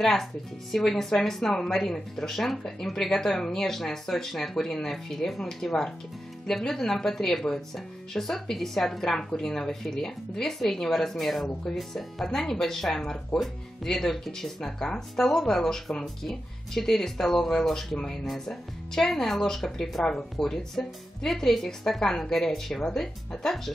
Здравствуйте! Сегодня с вами снова Марина Петрушенко и мы приготовим нежное сочное куриное филе в мультиварке. Для блюда нам потребуется 650 грамм куриного филе, 2 среднего размера луковицы, 1 небольшая морковь, 2 дольки чеснока, столовая ложка муки, 4 столовые ложки майонеза, чайная ложка приправы курицы, 2 третьих стакана горячей воды, а также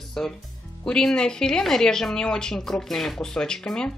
соль. Куриное филе нарежем не очень крупными кусочками.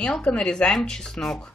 Мелко нарезаем чеснок.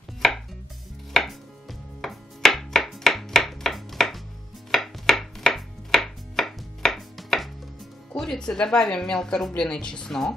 Курице добавим мелко рубленый чеснок,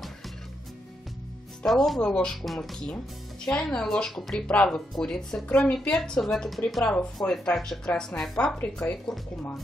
столовую ложку муки, чайную ложку приправы курицы. Кроме перца в эту приправу входит также красная паприка и куркума.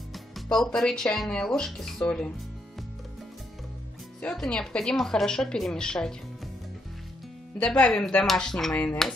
Полторы чайные ложки соли. Все это необходимо хорошо перемешать. Добавим домашний майонез.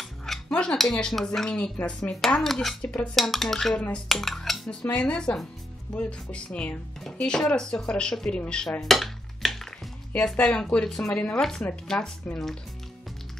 Можно, конечно, заменить на сметану 10% жирности, но с майонезом будет вкуснее. И еще раз все хорошо перемешаем. И оставим курицу мариноваться на 15 минут.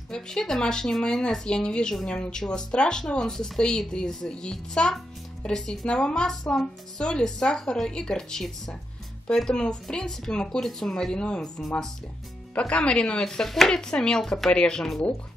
Вообще домашний майонез, я не вижу в нем ничего страшного. Он состоит из яйца, растительного масла, соли, сахара и горчицы. Поэтому, в принципе, мы курицу маринуем в масле. Пока маринуется курица, мелко порежем лук.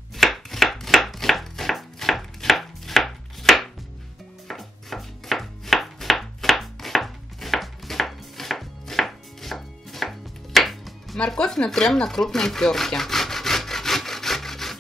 Морковь натрем на крупной терке.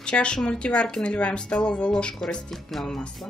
В чашу мультиварки наливаем столовую ложку растительного масла.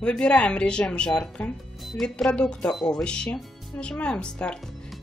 Выбираем режим жарко. Вид продукта овощи. Нажимаем старт.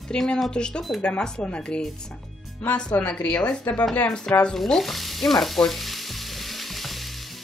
Три минуты жду, когда масло нагреется. Масло нагрелось, добавляем сразу лук и морковь.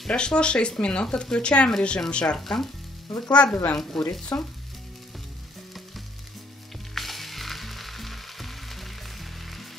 Прошло 6 минут, отключаем режим жарко, выкладываем курицу.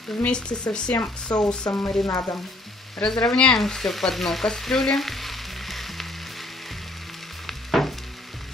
Вместе со всем соусом маринадом. Разровняем все по дну кастрюли.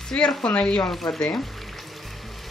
Сверху нальем воды.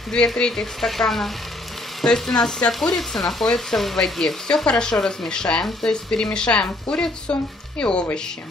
2 трети стакана. То есть у нас вся курица находится в воде. Все хорошо размешаем, то есть перемешаем курицу и овощи.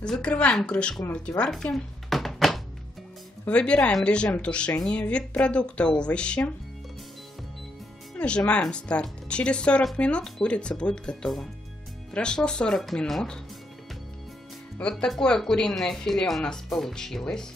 Закрываем крышку мультиварки. Выбираем режим тушения, вид продукта овощи. Нажимаем старт. Через 40 минут курица будет готова. Прошло 40 минут. Вот такое куриное филе у нас получилось.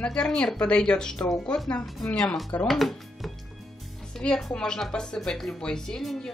На гарнир подойдет что угодно. У меня макароны. Сверху можно посыпать любой зеленью.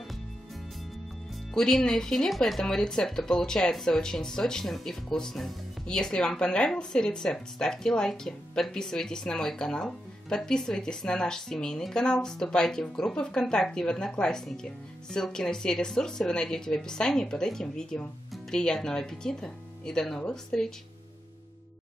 Куриное филе по этому рецепту получается очень сочным и вкусным. Если вам понравился рецепт, ставьте лайки, подписывайтесь на мой канал, подписывайтесь на наш семейный канал, вступайте в группы ВКонтакте и в Одноклассники. Ссылки на все ресурсы вы найдете в описании под этим видео. Приятного аппетита и до новых встреч!